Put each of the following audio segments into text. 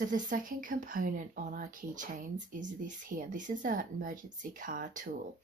So the second component on our keychains is this here. This is an emergency car tool.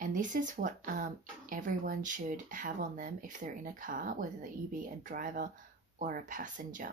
And this is what um, everyone should have on them if they're in a car, whether that you be a driver or a passenger,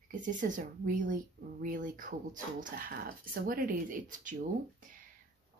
because this is a really, really cool tool to have. So what it is, it's dual.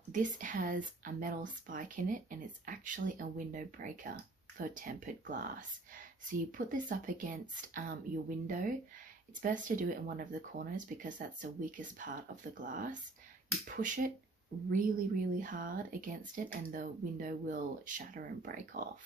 This has a metal spike in it and it's actually a window breaker for tempered glass. So you put this up against um, your window. It's best to do it in one of the corners because that's the weakest part of the glass. You push it really, really hard against it and the window will shatter and break off.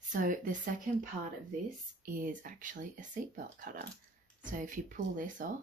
So the second part of this is actually a seatbelt cutter. So if you pull this off,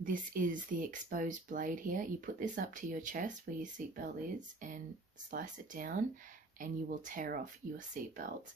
this is the exposed blade here. You put this up to your chest where your seatbelt is and slice it down and you will tear off your seatbelt.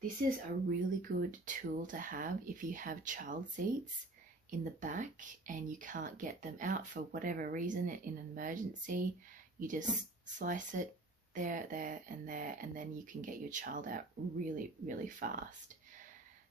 This is a really good tool to have if you have child seats in the back and you can't get them out for whatever reason in an emergency. You just slice it there, there and there and then you can get your child out really, really fast.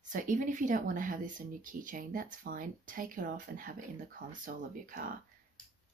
So even if you don't want to have this on your keychain, that's fine. Take it off and have it in the console of your car.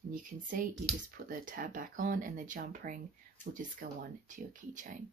And you can see you just put the tab back on and the jump ring will just go on to your keychain.